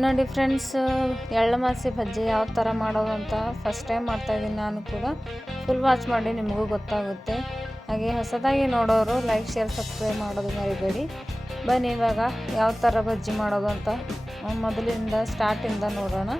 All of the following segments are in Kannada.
ನೋಡಿ ಫ್ರೆಂಡ್ಸ್ ಎಳ್ಳು ಮಾಸಿ ಬಜ್ಜಿ ಯಾವ ಥರ ಮಾಡೋದು ಅಂತ ಫಸ್ಟ್ ಟೈಮ್ ಮಾಡ್ತಾಯಿದ್ದೀನಿ ನಾನು ಕೂಡ. ಫುಲ್ ವಾಚ್ ಮಾಡಿ ನಿಮಗೂ ಗೊತ್ತಾಗುತ್ತೆ. ಹಾಗೆ ಹೊಸದಾಗಿ ನೋಡೋರು ಲೈಕ್ ಶೇರ್ ಸಬ್ಸ್ಕ್ರೈಬ್ ಮಾಡೋದು ಮರಿಬೇಡಿ. ಬನ್ನಿ ಇವಾಗ ಯಾವ ಥರ ಬಜ್ಜಿ ಮಾಡೋದು ಅಂತ ಮೊದಲಿಂದ ಸ್ಟಾರ್ಟಿಂದ ನೋಡೋಣ.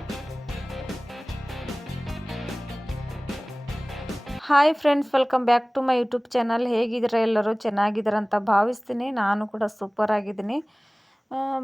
Hi friends welcome back to my YouTube channel ಹೇಗಿದ್ದೀರಾ ಎಲ್ಲರೂ? ಚೆನ್ನಾಗಿದ್ದೀರಾ ಅಂತ ಭಾವಿಸ್ತೀನಿ. ನಾನು ಕೂಡ ಸೂಪರ್ ಆಗಿದ್ದೀನಿ.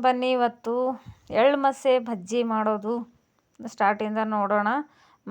ಬನ್ನಿ ಇವತ್ತು ಎಳ್ಳು ಮಸೆ ಬಜ್ಜಿ ಮಾಡೋದು ಸ್ಟಾರ್ಟಿಂದ ನೋಡೋಣ.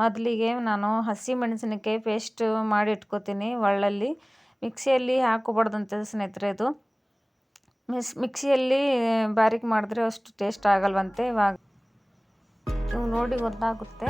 ಮೊದಲಿಗೆ ನಾನು ಹಸಿ ಮೆಣಸಿನಕಾಯಿ ಪೇಸ್ಟ್ ಮಾಡಿ ಇಟ್ಕೋತೀನಿ ಒಳ್ಳಲ್ಲಿ. ಮಿಕ್ಸಿಯಲ್ಲಿ ಹಾಕೋಬಾರ್ದಂತೆ ಸ್ನೇಹಿತರೆ ಇದು. ಮಿಸ್, ಮಿಕ್ಸಿಯಲ್ಲಿ ಬಾರಿಕ್ ಮಾಡಿದ್ರೆ ಅಷ್ಟು ಟೇಸ್ಟ್ ಆಗಲ್ವಂತೆ ಇವಾಗ. ನೀವು ನೋಡಿ ಗೊತ್ತಾಗುತ್ತೆ.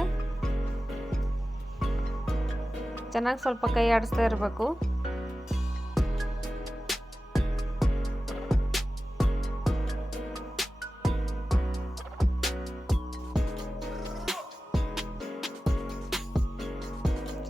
ಚೆನ್ನಾಗಿ ಸ್ವಲ್ಪ ಕೈ ಆಡಿಸ್ತಾ ಇರಬೇಕು.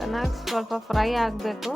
ಚೆನ್ನಾಗಿ ಸ್ವಲ್ಪ ಫ್ರೈ ಆಗಬೇಕು.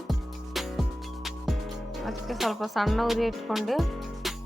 ಅದಕ್ಕೆ ಸ್ವಲ್ಪ ಸಣ್ಣ ಉರಿ ಇಟ್ಕೊಂಡು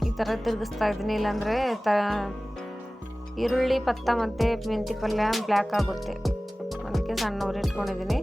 ಈ ಥರ ತಿರುಗಿಸ್ತಾ ಇದ್ದೀನಿ. ಇಲ್ಲಾಂದರೆ ತ, ಈರುಳ್ಳಿ, ಪತ್ತ ಮತ್ತು ಮೆಂತಿ ಪಲ್ಯ ಬ್ಲ್ಯಾಕ್ ಆಗುತ್ತೆ. ಅದಕ್ಕೆ ಸಣ್ಣ ಉರಿ ಇಟ್ಕೊಂಡಿದ್ದೀನಿ.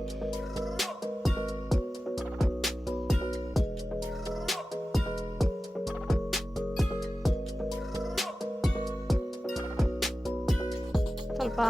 ಸ್ವಲ್ಪ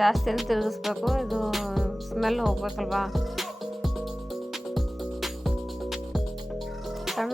ಜಾಸ್ತಿ ತಿರುಗಿಸ್ಬೇಕು. ಇದು ಸ್ಮೆಲ್ ಹೋಗ್ಬೇಕಲ್ವಾ?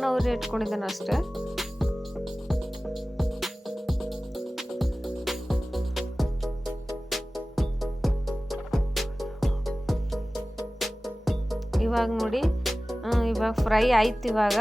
ಸಣ್ಣ ಉರಿ ಇಟ್ಕೊಂಡಿದ್ದೇನೆ ಅಷ್ಟೇ. ಇವಾಗ ನೋಡಿ ಇವಾಗ ಫ್ರೈ ಆಯ್ತು ಇವಾಗ.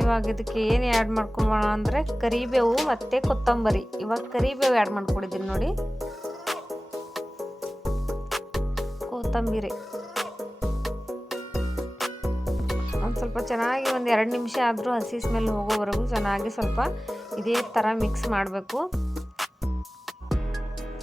ಇವಾಗ ಇದಕ್ಕೆ ಏನು ಆ್ಯಡ್ ಮಾಡ್ಕೊಂಬೋಣ ಅಂದರೆ ಕರಿಬೇವು ಮತ್ತು ಕೊತ್ತಂಬರಿ. ಇವಾಗ ಕರಿಬೇವು ಆ್ಯಡ್ ಮಾಡ್ಕೊಂಡಿದ್ದೀನಿ ನೋಡಿ. ಕೊತ್ತಂಬರಿ. ಸ್ವಲ್ಪ ಚೆನ್ನಾಗಿ ಒಂದು ಎರಡು ನಿಮಿಷ ಆದರೂ ಹಸಿ ಸ್ಮೆಲ್ ಹೋಗೋವರೆಗೂ ಚೆನ್ನಾಗಿ ಸ್ವಲ್ಪ ಇದೇ ಥರ ಮಿಕ್ಸ್ ಮಾಡಬೇಕು.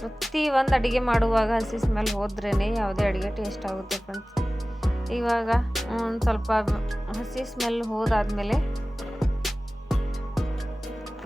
ಪ್ರತಿ ಒಂದು ಅಡುಗೆ ಮಾಡುವಾಗ ಹಸಿ ಸ್ಮೆಲ್ ಹೋದ್ರೇ ಯಾವುದೇ ಅಡುಗೆ ಟೇಸ್ಟ್ ಆಗುತ್ತೆ ಫ್ರೆಂಡ್ಸ್ ಇವಾಗ ಒಂದು ಸ್ವಲ್ಪ ಹಸಿ ಸ್ಮೆಲ್ ಹೋದಾದಮೇಲೆ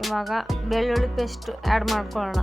ಇವಾಗ ಬೆಳ್ಳುಳ್ಳಿ ಪೇಸ್ಟ್ ಆ್ಯಡ್ ಮಾಡ್ಕೊಳ್ಳೋಣ.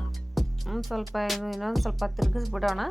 ಒಂದು ಸ್ವಲ್ಪ ಇನ್ನೊಂದು ಸ್ವಲ್ಪ ತಿರುಗಿಸ್ಬಿಡೋಣ.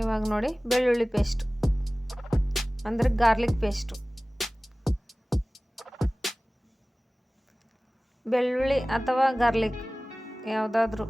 ಇವಾಗ ನೋಡಿ ಬೆಳ್ಳುಳ್ಳಿ ಪೇಸ್ಟ್. ಅಂದರೆ ಗಾರ್ಲಿಕ್ ಪೇಸ್ಟು. ಬೆಳ್ಳುಳ್ಳಿ ಅಥವಾ ಗಾರ್ಲಿಕ್ ಯಾವುದಾದ್ರೂ.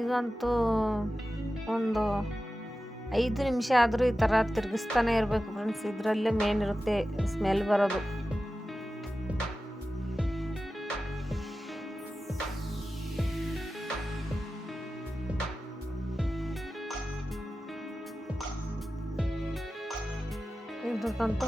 ಇದಂತೂ ಒಂದು ಐದು ನಿಮಿಷ ಆದರೂ ಈ ಥರ ತಿರುಗಿಸ್ತಾನೆ ಇರಬೇಕು ಫ್ರೆಂಡ್ಸ್ ಇದರಲ್ಲೇ ಮೇನ್ ಇರುತ್ತೆ ಸ್ಮೆಲ್ ಬರೋದು.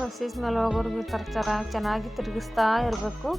ಹಸಿ ಸ್ಮೆಲ್ ಹೋಗೋರ್ಗು ಥರ ಚೆನ್ನಾಗಿ ಚೆನ್ನಾಗಿ ತಿರುಗಿಸ್ತಾ ಇರಬೇಕು.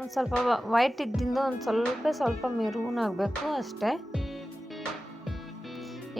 ಒಂದು ಸ್ವಲ್ಪ ವೈಟ್ ಇದ್ದಿಂದ ಒಂದು ಸ್ವಲ್ಪ ಸ್ವಲ್ಪ ಮೆರೂನ್ ಆಗಬೇಕು ಅಷ್ಟೇ.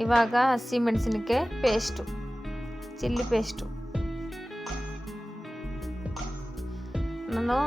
ಇವಾಗ ಹಸಿ ಮೆಣಸಿನಕಾಯಿ ಪೇಸ್ಟು ಚಿಲ್ಲಿ ಪೇಸ್ಟು ನಾನು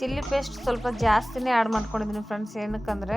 ಚಿಲ್ಲಿ ಪೇಸ್ಟ್ ಸ್ವಲ್ಪ ಜಾಸ್ತಿನೇ ಆ್ಯಡ್ ಮಾಡ್ಕೊಂಡಿದ್ದೀನಿ ಫ್ರೆಂಡ್ಸ್. ಏನಕ್ಕಂದರೆ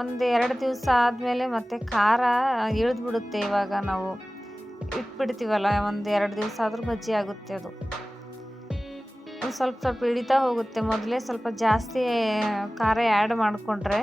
ಒಂದು ಎರಡು ದಿವಸ ಆದಮೇಲೆ ಮತ್ತೆ ಖಾರ ಇಳಿದ್ಬಿಡುತ್ತೆ ಇವಾಗ ನಾವು. ಇಟ್ಬಿಡ್ತೀವಲ್ಲ, ಒಂದು ಎರಡು ದಿವಸ ಆದರೂ ಬಜ್ಜಿ ಆಗುತ್ತೆ ಅದು. ಒಂದು ಸ್ವಲ್ಪ ಸ್ವಲ್ಪ ಇಳಿತಾ ಹೋಗುತ್ತೆ. ಮೊದಲೇ ಸ್ವಲ್ಪ ಜಾಸ್ತಿ ಖಾರ ಆ್ಯಡ್ ಮಾಡಿಕೊಂಡ್ರೆ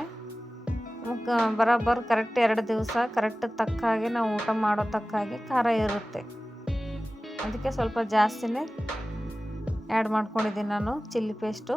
ಬರಾಬರ್ ಕರೆಕ್ಟ್ ಎರಡು ದಿವಸ, ಕರೆಕ್ಟ್ ತಕ್ಕ ಹಾಗೆ ನಾವು ಊಟ ಮಾಡೋ ತಕ್ಕ ಹಾಗೆ ಖಾರ ಇರುತ್ತೆ. ಅದಕ್ಕೆ ಸ್ವಲ್ಪ ಜಾಸ್ತಿನೇ ಆ್ಯಡ್ ಮಾಡ್ಕೊಂಡಿದ್ದೀನಿ ನಾನು chilli paste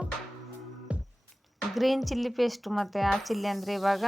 green chilli paste ಮತ್ತು ಆ ಚಿಲ್ಲಿ ಅಂದರೆ ಇವಾಗ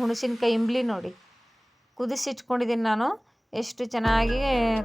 ಹುಣಸಿನ್ಕಾಯಿ ಇಂಬ್ಲಿ ನೋಡಿ. ಕುದಿಸಿಟ್ಕೊಂಡಿದ್ದೀನಿ ನಾನು, ಎಷ್ಟು ಚೆನ್ನಾಗಿ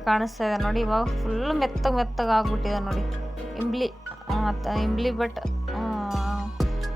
ಕಾಣಿಸ್ತಾ ಇದೆ ನೋಡಿ, ಇವಾಗ ಫುಲ್ ಮೆತ್ತಗೆ ಮೆತ್ತಗೆ ಆಗ್ಬಿಟ್ಟಿದೆ ನೋಡಿ. ಇಂಬ್ಲಿ ಮತ್ತು ಇಂಬ್ಲಿ ಬಟ್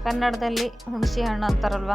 ಕನ್ನಡದಲ್ಲಿ ಹುಣಸೆ ಹಣ್ಣು ಅಂತಾರಲ್ವ.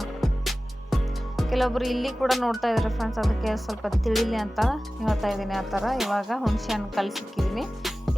ಕೆಲವೊಬ್ಬರು ಇಲ್ಲಿ ಕೂಡ ನೋಡ್ತಾ ಇದ್ದಾರೆ ಫ್ರೆಂಡ್ಸ್ ಅದಕ್ಕೆ ಸ್ವಲ್ಪ ತಿಳಿಲಿ ಅಂತ ಹೇಳ್ತಾ ಇದ್ದೀನಿ ಆ ಥರ. ಇವಾಗ ಹುಣಸೆ ಹಣ್ಣು ಕಲಸಿಕ್ಕಿದ್ದೀನಿ.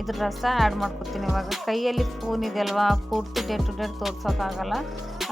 ಇದ್ರ ರಸ ಆ್ಯಡ್ ಮಾಡ್ಕೊತೀನಿ ಇವಾಗ. ಕೈಯಲ್ಲಿ ಫೋನ್ ಇದೆಯಲ್ವಾ ಪೂರ್ತಿ ಡೇ ಟು ಡೇ ತೋರ್ಸೋಕ್ಕಾಗಲ್ಲ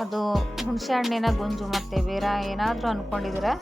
ಅದು ಹುಣಸೆ ಹಣ್ಣಿನ ಗುಂಜು ಮತ್ತು ಬೇರೆ ಏನಾದರೂ ಅಂದ್ಕೊಂಡಿದ್ರೆ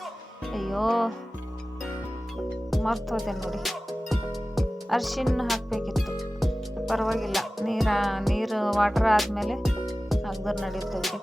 ಅಯ್ಯೋ ಮರ್ತೋದೆ ನೋಡಿ ಅರ್ಶಿನ ಹಾಕಬೇಕಿತ್ತು. ಪರವಾಗಿಲ್ಲ. ನೀರು ನೀರು ವಾಟರ್ ಆದಮೇಲೆ ಹಾಕಿದ್ರೆ ನಡೆಯುತ್ತೆ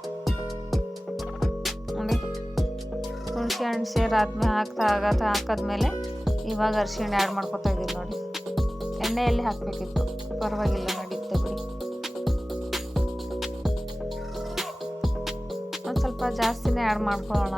ನೋಡಿ. ಹುಣಸೆ ಹಣ್ಣು ಸೇರಾದ್ಮೇಲೆ ಹಾಕ್ತಾ ಆಗತ್ತ ಹಾಕಿದ್ಮೇಲೆ ಇವಾಗ ಅರ್ಶಿಣ ಆ್ಯಡ್ ಮಾಡ್ಕೊತಾ ಇದ್ದೀನಿ ನೋಡಿ. ಎಣ್ಣೆಯಲ್ಲಿ ಹಾಕಬೇಕಿತ್ತು. ಪರವಾಗಿಲ್ಲ ನಡೀತೆ ಬಿಡಿ ಒಂದು ಸ್ವಲ್ಪ ಜಾಸ್ತಿನೇ ಆ್ಯಡ್ ಮಾಡ್ಕೊಳ್ಳೋಣ,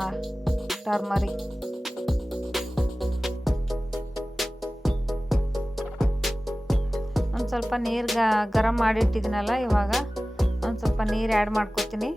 ಟರ್ಮರಿಕ್. ಒಂದು ಸ್ವಲ್ಪ ನೀರು ಗರಂ ಮಾಡಿಟ್ಟಿದ್ದೀನಲ್ಲ ಇವಾಗ, ಒಂದು ಸ್ವಲ್ಪ ನೀರು ಆ್ಯಡ್ ಮಾಡ್ಕೊತೀನಿ.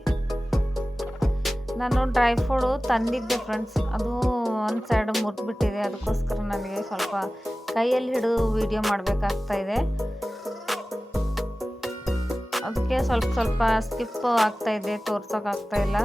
ನಾನು ಡ್ರೈ ಫ್ರೂಡು ತಂದಿದ್ದೆ ಫ್ರೆಂಡ್ಸ್ ಅದು ಒಂದು ಸೈಡ್ ಮುರಿದ್ಬಿಟ್ಟಿದೆ, ಅದಕ್ಕೋಸ್ಕರ ನನಗೆ ಸ್ವಲ್ಪ ಕೈಯಲ್ಲಿ ಹಿಡಿದು ವಿಡಿಯೋ ಮಾಡಬೇಕಾಗ್ತಾ ಇದೆ. ಅದಕ್ಕೆ ಸ್ವಲ್ಪ ಸ್ವಲ್ಪ ಸ್ಕಿಪ್ ಆಗ್ತಾ ಇದೆ ತೋರ್ಸೋಕ್ಕಾಗ್ತಾ ಇಲ್ಲ.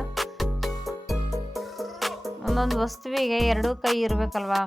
ಒಂದೊಂದು ವಸ್ತುವಿಗೆ ಎರಡು ಕೈ ಇರಬೇಕಲ್ವಾ?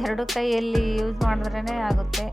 ಎರಡು ಕೈಯಲ್ಲಿ ಯೂಸ್ ಮಾಡಿದ್ರೇ ಆಗುತ್ತೆ.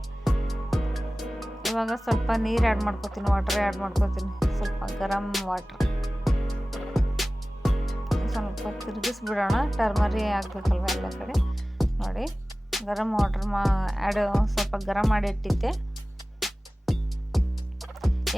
ಇವಾಗ ಸ್ವಲ್ಪ ನೀರು ಆ್ಯಡ್ ಮಾಡ್ಕೊತೀನಿ ವಾಟರ್ ಆ್ಯಡ್ ಮಾಡ್ಕೋತೀನಿ. ಸ್ವಲ್ಪ ಗರಂ ವಾಟ್ರ್ ಸ್ವಲ್ಪ ತಿರುಗಿಸ್ಬಿಡೋಣ. ಟರ್ಮರಿ ಆಗಬೇಕಲ್ವ ಎಲ್ಲ ಕಡೆ? ನೋಡಿ. ಗರಂ ವಾಟ್ರ್ ಮಾ ಆ್ಯಡ್ ಸ್ವಲ್ಪ ಗರಂ ಮಾಡಿ ಇಟ್ಟಿದ್ದೆ.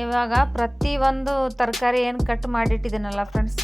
ಇವಾಗ ಪ್ರತಿಯೊಂದು ತರಕಾರಿ ಏನು ಕಟ್ ಮಾಡಿಟ್ಟಿದ್ದೀನಲ್ಲ ಫ್ರೆಂಡ್ಸ್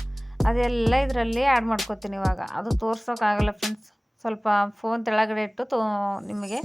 ಅದೆಲ್ಲ ಇದರಲ್ಲಿ ಆ್ಯಡ್ ಮಾಡ್ಕೊತೀನಿ ಇವಾಗ. ಅದು ತೋರ್ಸೋಕ್ಕಾಗಲ್ಲ ಫ್ರೆಂಡ್ಸ್ ಸ್ವಲ್ಪ ಫೋನ್ ತೆಳಗಡೆ ಇಟ್ಟು ತೋ, ನಿಮಗೆ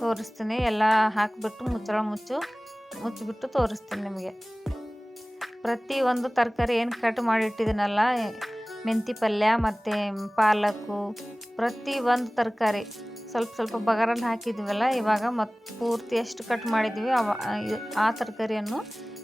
ತೋರಿಸ್ತೀನಿ. ಎಲ್ಲ ಹಾಕಿಬಿಟ್ಟು ಮುಚ್ಚಳ ಮುಚ್ಚು, ಮುಚ್ಚಿಬಿಟ್ಟು ತೋರಿಸ್ತೀನಿ ನಿಮಗೆ. ಪ್ರತಿ ಒಂದು ತರಕಾರಿ ಏನು ಕಟ್ ಮಾಡಿಟ್ಟಿದ್ದೀನಲ್ಲ ಮೆಂತಿ ಪಲ್ಯ ಮತ್ತು ಪಾಲಕು ಪ್ರತಿ ಒಂದು ತರಕಾರಿ. ಸ್ವಲ್ಪ ಸ್ವಲ್ಪ ಬಗಾರನ್ನು ಹಾಕಿದ್ವಲ್ಲ, ಇವಾಗ ಮತ್ತು ಪೂರ್ತಿ ಎಷ್ಟು ಕಟ್ ಮಾಡಿದ್ವಿ. ಅವ, ಆ ತರಕಾರಿಯನ್ನು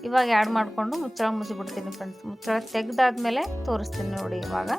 ಇವಾಗ ಆ್ಯಡ್ ಮಾಡಿಕೊಂಡು ಮುಚ್ಚಳ ಮುಚ್ಚಿಬಿಡ್ತೀನಿ ಫ್ರೆಂಡ್ಸ್ ಮುಚ್ಚಳ ತೆಗೆದಾದ್ಮೇಲೆ ತೋರಿಸ್ತೀನಿ ನೋಡಿ ಇವಾಗ.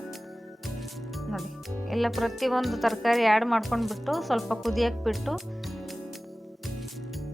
ನೋಡಿ, ಎಲ್ಲ ಪ್ರತಿಯೊಂದು ತರಕಾರಿ ಆ್ಯಡ್ ಮಾಡ್ಕೊಂಡು ಬಿಟ್ಟು ಸ್ವಲ್ಪ ಕುದಿಯಕ್ಕೆ ಬಿಟ್ಟು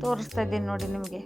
ತೋರಿಸ್ತಾ ಇದ್ದೀನಿ ನೋಡಿ ನಿಮಗೆ.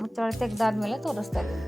ಮುಚ್ಚಳ ತೆಗೆದಾದ್ಮೇಲೆ ತೋರಿಸ್ತಾ ಇದ್ದೀನಿ.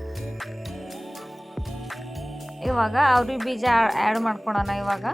ಇವಾಗ ಅವ್ರಿ ಬೀಜ ಆ್ಯಡ್ ಮಾಡ್ಕೊಳ್ಳೋಣ ಇವಾಗ.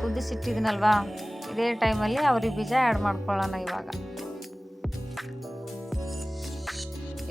ಕುದಿಸಿಟ್ಟಿದ್ದೀನಲ್ವಾ ಇದೇ ಟೈಮಲ್ಲಿ ಅವ್ರಿ ಬೀಜ ಆ್ಯಡ್ ಮಾಡ್ಕೊಳ್ಳೋಣ ಇವಾಗ.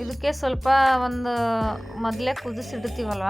ಇದಕ್ಕೆ ಸ್ವಲ್ಪ ಒಂದು ಮೊದಲೇ ಕುದಿಸಿಡ್ತೀವಲ್ವ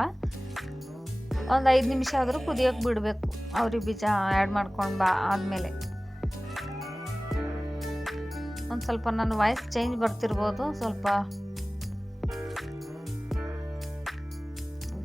ಒಂದು ಐದು ನಿಮಿಷ ಆದರೂ ಕುದಿಯೋಕೆ ಬಿಡಬೇಕು ಅವ್ರಿ ಬೀಜ ಆ್ಯಡ್ ಮಾಡ್ಕೊಂಡು ಬಾ ಆದಮೇಲೆ. ಒಂದು ಸ್ವಲ್ಪ ನನ್ನ ವಾಯ್ಸ್ ಚೇಂಜ್ ಬರ್ತಿರ್ಬೋದು. ಸ್ವಲ್ಪ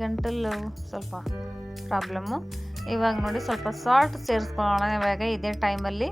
ಗಂಟಲು ಸ್ವಲ್ಪ ಪ್ರಾಬ್ಲಮ್ಮು. ಇವಾಗ ನೋಡಿ ಸ್ವಲ್ಪ ಸಾಲ್ಟ್ ಸೇರಿಸ್ಕೊಳ್ಳೋಣ ಇವಾಗ ಇದೇ ಟೈಮಲ್ಲಿ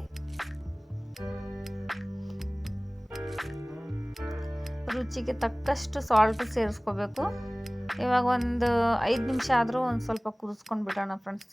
ರುಚಿಗೆ ತಕ್ಕಷ್ಟು ಸಾಲ್ಟ್ ಸೇರಿಸ್ಕೋಬೇಕು. ಇವಾಗ ಒಂದು ಐದು ನಿಮಿಷ ಆದರೂ ಒಂದು ಸ್ವಲ್ಪ ಕುದಿಸ್ಕೊಂಡು ಬಿಡೋಣ ಫ್ರೆಂಡ್ಸ್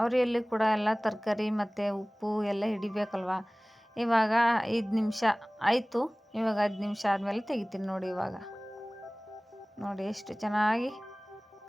ಅವರಿಯಲ್ಲಿ ಕೂಡ ಎಲ್ಲ ತರಕಾರಿ ಮತ್ತು ಉಪ್ಪು ಎಲ್ಲ ಹಿಡಿಬೇಕಲ್ವ? ಇವಾಗ ಐದು ನಿಮಿಷ ಆಯಿತು. ಇವಾಗ ಐದು ನಿಮಿಷ ಆದಮೇಲೆ ತೆಗಿತೀನಿ ನೋಡಿ ಇವಾಗ. ನೋಡಿ ಎಷ್ಟು ಚೆನ್ನಾಗಿ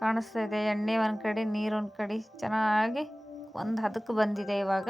ಕಾಣಿಸ್ತಾ ಇದೆ. ಎಣ್ಣೆ ಒಂದು ಕಡೆ, ನೀರು ಒಂದು ಕಡೆ ಚೆನ್ನಾಗಿ ಒಂದು ಹದಕ್ಕೆ ಬಂದಿದೆ ಇವಾಗ.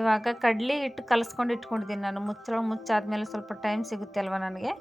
ಇವಾಗ ಕಡ್ಲಿ ಹಿಟ್ಟು ಕಲಸ್ಕೊಂಡು ಇಟ್ಕೊಂಡಿದ್ದೀನಿ ನಾನು. ಮುಚ್ಚಳ ಮುಚ್ಚಾದ್ಮೇಲೆ ಸ್ವಲ್ಪ ಟೈಮ್ ಸಿಗುತ್ತೆ ಅಲ್ವ ನನಗೆ?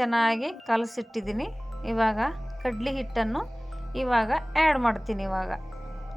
ಚೆನ್ನಾಗಿ ಕಲಸಿಟ್ಟಿದ್ದೀನಿ. ಇವಾಗ ಕಡ್ಲಿ ಹಿಟ್ಟನ್ನು ಇವಾಗ ಆ್ಯಡ್ ಮಾಡ್ತೀನಿ ಇವಾಗ.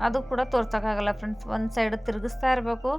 ಅದು ಕೂಡ ತೋರ್ಸೋಕ್ಕಾಗಲ್ಲ ಫ್ರೆಂಡ್ಸ್ ಒಂದು ಸೈಡ್ ತಿರುಗಿಸ್ತಾ ಇರಬೇಕು.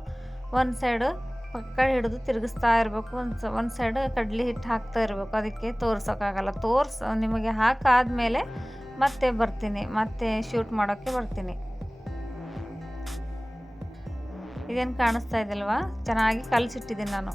ಒಂದು ಸೈಡು ಪಕ್ಕ ಹಿಡಿದು ತಿರುಗಿಸ್ತಾ ಇರಬೇಕು. ಒಂದು ಒಂದು ಸೈಡ್ ಕಡ್ಲಿ ಹಿಟ್ಟು ಹಾಕ್ತಾ ಇರಬೇಕು. ಅದಕ್ಕೆ ತೋರಿಸೋಕ್ಕಾಗಲ್ಲ. ತೋರಿಸ, ನಿಮಗೆ ಹಾಕಾದಮೇಲೆ ಮತ್ತೆ ಬರ್ತೀನಿ. ಮತ್ತೆ ಶೂಟ್ ಮಾಡೋಕ್ಕೆ ಬರ್ತೀನಿ. ಇದೇನು ಕಾಣಿಸ್ತಾ ಇದೆಯಲ್ವಾ? ಚೆನ್ನಾಗಿ ಕಲಸಿಟ್ಟಿದ್ದೀನಿ ನಾನು.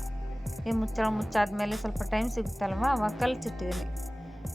ಈ ಮುಚ್ಚಳ ಮುಚ್ಚಾದ್ಮೇಲೆ ಸ್ವಲ್ಪ ಟೈಮ್ ಸಿಗುತ್ತಲ್ವ? ಅವಾಗ ಕಲಸಿಟ್ಟಿದ್ದೀನಿ.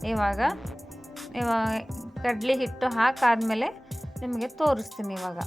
ಇವಾಗ ಇವಾಗ ಕಡ್ಲಿ ಹಿಟ್ಟು ಹಾಕಾದ್ಮೇಲೆ ನಿಮಗೆ ತೋರಿಸ್ತೀನಿ ಇವಾಗ.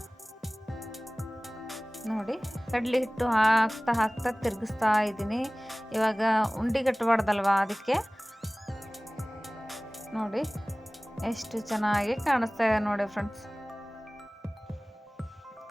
ನೋಡಿ ಕಡಲೆ ಹಿಟ್ಟು ಹಾಕ್ತಾ ಹಾಕ್ತಾ ತಿರುಗಿಸ್ತಾ ಇದ್ದೀನಿ. ಇವಾಗ ಉಂಡೆ ಕಟ್ಟಬಾರ್ದಲ್ವ ಅದಕ್ಕೆ? ನೋಡಿ ಎಷ್ಟು ಚೆನ್ನಾಗಿ ಕಾಣಿಸ್ತಾ ಇದೆ ನೋಡಿ ಫ್ರೆಂಡ್ಸ್.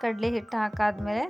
ಕಡಲೆ ಹಿಟ್ಟು ಹಾಕಾದ್ಮೇಲೆ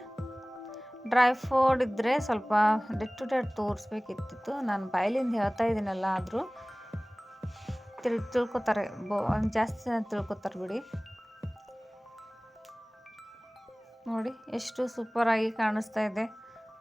ಡ್ರೈ ಫ್ರೂಟ್ ಇದ್ದರೆ ಸ್ವಲ್ಪ ಡೆಟ್ ಟು ಡೆಟ್ ತೋರಿಸ್ಬೇಕಿತ್ತು. ನಾನು ಬಾಯ್ಲಿಂದ ಹೇಳ್ತಾ ಇದ್ದೀನಲ್ಲ ಆದರೂ ತಿಳ್, ತಿಳ್ಕೊತಾರೆ. ಬೋ ಜಾಸ್ತಿ ಜನ ತಿಳ್ಕೊತಾರೆ ಬಿಡಿ. ನೋಡಿ, ಎಷ್ಟು ಸೂಪರಾಗಿ ಕಾಣಿಸ್ತಾ ಇದೆ.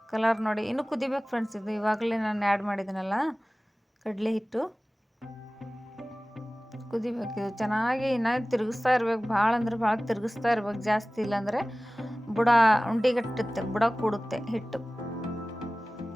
ಕಲರ್ ನೋಡಿ, ಇನ್ನು ಕುದಿಬೇಕು ಫ್ರೆಂಡ್ಸ್ ಇದು. ಇವಾಗಲೇ ನಾನು ಆ್ಯಡ್ ಮಾಡಿದ್ದೀನಲ್ಲ ಕಡಲೆ ಹಿಟ್ಟು. ಕುದಿಬೇಕು ಇದು. ಚೆನ್ನಾಗಿ ಇನ್ನೂ ತಿರುಗಿಸ್ತಾ ಇರ್ಬೇಕು. ಭಾಳ ಅಂದ್ರೆ ಭಾಳ ತಿರುಗಿಸ್ತಾ ಇರ್ಬೇಕು. ಜಾಸ್ತಿ ಇಲ್ಲಾಂದರೆ ಬುಡ ಉಂಡಿಗಟ್ಟುತ್ತೆ, ಬುಡ ಕೂಡುತ್ತೆ ಹಿಟ್ಟು.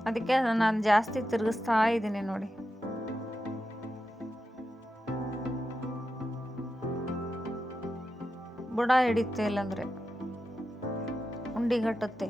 ಅದಕ್ಕೆ ನಾನು ಜಾಸ್ತಿ ತಿರುಗಿಸ್ತಾ ಇದ್ದೀನಿ ನೋಡಿ. ಬುಡ ಹಿಡಿಯುತ್ತೆ ಇಲ್ಲಾಂದರೆ. ಉಂಡಿಗಟ್ಟುತ್ತೆ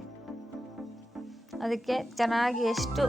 ಅದಕ್ಕೆ ಚೆನ್ನಾಗಿ ಎಷ್ಟು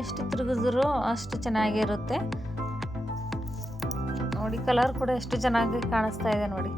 ಎಷ್ಟು ತಿರುಗಿದ್ರು ಅಷ್ಟು ಚೆನ್ನಾಗಿರುತ್ತೆ. ನೋಡಿ, ಕಲರ್ ಕೂಡ ಎಷ್ಟು ಚೆನ್ನಾಗಿ ಕಾಣಿಸ್ತಾ ಇದೆ ನೋಡಿ.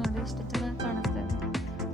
ನೋಡಿ, ಎಷ್ಟು ಚೆನ್ನಾಗಿ ಕಾಣಿಸ್ತಾ ಇದೆ.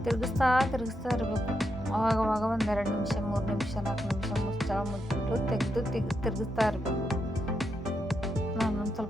ತಿರುಗಿಸ್ತಾ ತಿರುಗಿಸ್ತಾ ಇರಬೇಕು. ಅವಾಗ ಒಂದು ಎರಡು ನಿಮಿಷ, ಮೂರು ನಿಮಿಷ, ನಾಲ್ಕು ನಿಮಿಷ ಮುಚ್ಚ ಮುಚ್ಚಿಬಿಟ್ಟು ತೆಗೆದು ತೆಗ್ ತಿರುಗಿಸ್ತಾ ಇರಬೇಕು.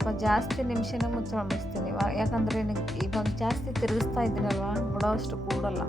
ಸ್ವಲ್ಪ ಜಾಸ್ತಿ ನಿಮಿಷನೇ ಮುಚ್ಚಳಿಸ್ತೀನಿ ಇವಾಗ ಯಾಕಂದರೆ ಇವಾಗ ಜಾಸ್ತಿ ತಿರುಗಿಸ್ತಾ ಇದ್ದೀನಲ್ವ? ಬಿಡೋಷ್ಟು ಕೂಡಲ್ಲ.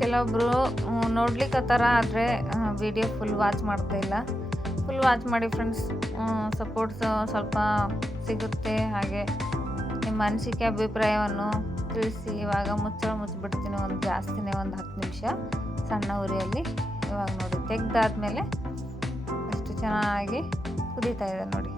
ಕೆಲವೊಬ್ರು ಥರ ಆದರೆ ವಿಡಿಯೋ ಫುಲ್ ವಾಚ್ ಮಾಡ್ತಾ ಇಲ್ಲ. ಫುಲ್ ವಾಚ್ ಮಾಡಿ ಫ್ರೆಂಡ್ಸ್ ಸಪೋರ್ಟ್ಸ್ ಸ್ವಲ್ಪ ಸಿಗುತ್ತೆ. ಹಾಗೆ ನಿಮ್ಮ ಅನಿಸಿಕೆ, ಅಭಿಪ್ರಾಯವನ್ನು ತಿಳಿಸಿ. ಇವಾಗ ಮುಚ್ಚಳ ಮುಚ್ಚಿಬಿಡ್ತೀನಿ ಒಂದು ಜಾಸ್ತಿನೇ ಒಂದು ಹತ್ತು ನಿಮಿಷ ಸಣ್ಣ ಉರಿಯಲ್ಲಿ ಇವಾಗ ನೋಡಿ, ತೆಗ್ದಾದ್ಮೇಲೆ ಚೆನ್ನಾಗಿ ಕುದೀತಾ ಇದೆ ನೋಡಿ.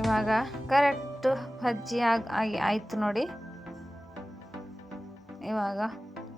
ಇವಾಗ ಕರೆಕ್ಟ್ ಬಜ್ಜಿ ಆಗಿ ಆಯಿತು ನೋಡಿ. ಇವಾಗ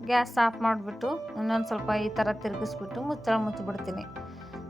ಗ್ಯಾಸ್ ಆಫ್ ಮಾಡಿಬಿಟ್ಟು ಇನ್ನೊಂದು ಸ್ವಲ್ಪ ಈ ಥರ ತಿರುಗಿಸ್ಬಿಟ್ಟು ಮುಚ್ಚಳ ಮುಚ್ಚಿಬಿಡ್ತೀನಿ.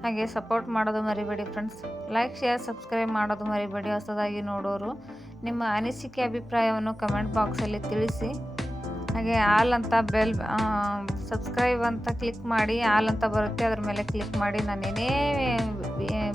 ಹಾಗೆ ಸಪೋರ್ಟ್ ಮಾಡೋದು ಮರಿಬೇಡಿ ಫ್ರೆಂಡ್ಸ್ ಲೈಕ್ ಶೇರ್ ಸಬ್ಸ್ಕ್ರೈಬ್ ಮಾಡೋದು ಮರಿಬೇಡಿ. ಹೊಸದಾಗಿ ನೋಡೋರು ನಿಮ್ಮ ಅನಿಸಿಕೆ ಅಭಿಪ್ರಾಯವನ್ನು ಕಮೆಂಟ್ ಬಾಕ್ಸಲ್ಲಿ ತಿಳಿಸಿ. ಹಾಗೆ ಆಲ್ ಅಂತ ಬೆಲ್ ಸಬ್ಸ್ಕ್ರೈಬ್ ಅಂತ ಕ್ಲಿಕ್ ಮಾಡಿ, ಆಲ್ ಅಂತ ಬರುತ್ತೆ, ಅದ್ರ ಮೇಲೆ ಕ್ಲಿಕ್ ಮಾಡಿ ನಾನು ಏನೇ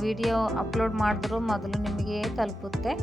ವಿಡಿಯೋ ಅಪ್ಲೋಡ್ ಮಾಡಿದ್ರು ಮೊದಲು ನಿಮಗೆ ತಲುಪುತ್ತೆ.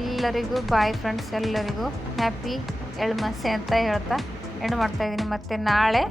ಎಲ್ಲರಿಗೂ, ಬಾಯ್ ಫ್ರೆಂಡ್ಸ್ ಎಲ್ಲರಿಗೂ, ಹ್ಯಾಪಿ ಎಳ್ಮಸೆ ಅಂತ ಹೇಳ್ತಾ ಎಂಡ್ ಮಾಡ್ತಾಯಿದ್ದೀನಿ ಮತ್ತು ನಾಳೆ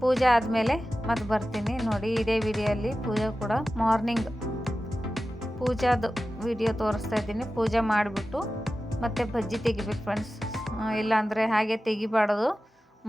ಪೂಜೆ ಆದಮೇಲೆ ಮತ್ತೆ ಬರ್ತೀನಿ. ನೋಡಿ, ಇದೇ ವಿಡಿಯೋಲ್ಲಿ ಪೂಜೆ ಕೂಡ ಮಾರ್ನಿಂಗ್ ಪೂಜಾದು ವಿಡಿಯೋ ತೋರಿಸ್ತಾ ಇದ್ದೀನಿ. ಪೂಜೆ ಮಾಡಿಬಿಟ್ಟು ಮತ್ತೆ ಬಜ್ಜಿ ತೆಗಿಬೇಕು ಫ್ರೆಂಡ್ಸ್ ಇಲ್ಲಾಂದರೆ ಹಾಗೆ ತೆಗಿಬಾರ್ದು.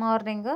ಮಾರ್ನಿಂಗು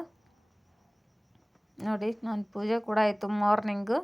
ನೋಡಿ, ನಾನು ಪೂಜೆ ಕೂಡ ಆಯಿತು. ಮಾರ್ನಿಂಗು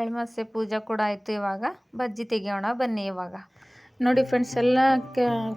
ಎಳ್ಮಸೆ ಪೂಜೆ ಕೂಡ ಆಯಿತು ಇವಾಗ. ಬಜ್ಜಿ ತೆಗಿಯೋಣ, ಬನ್ನಿ ಇವಾಗ. ನೋಡಿ ಫ್ರೆಂಡ್ಸ್ ಎಲ್ಲ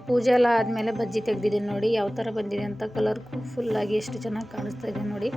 ಪೂಜೆ ಎಲ್ಲ ಆದಮೇಲೆ ಬಜ್ಜಿ ತೆಗ್ದಿದ್ದೀನಿ ನೋಡಿ, ಯಾವ ಥರ ಬಂದಿದೆ ಅಂತ. ಕಲರ್ ಫುಲ್ಲಾಗಿ ಎಷ್ಟು ಚೆನ್ನಾಗಿ ಕಾಣಿಸ್ತಾ ಇದೆ ನೋಡಿ.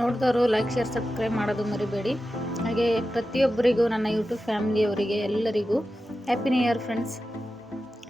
ನೋಡಿದವರು ಲೈಕ್ ಶೇರ್ ಸಬ್ಸ್ಕ್ರೈಬ್ ಮಾಡೋದು ಮರಿಬೇಡಿ. ಹಾಗೆ ಪ್ರತಿಯೊಬ್ಬರಿಗೂ, ನನ್ನ ಯೂಟ್ಯೂಬ್ ಫ್ಯಾಮಿಲಿಯವರಿಗೆ ಎಲ್ಲರಿಗೂ ಹ್ಯಾಪಿ ನ್ಯೂ ಇಯರ್ ಫ್ರೆಂಡ್ಸ್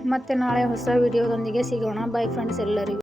ಮತ್ತು ನಾಳೆ ಹೊಸ ವಿಡಿಯೋದೊಂದಿಗೆ ಸಿಗೋಣ. ಬಾಯ್ ಫ್ರೆಂಡ್ಸ್ ಎಲ್ಲರಿಗೂ.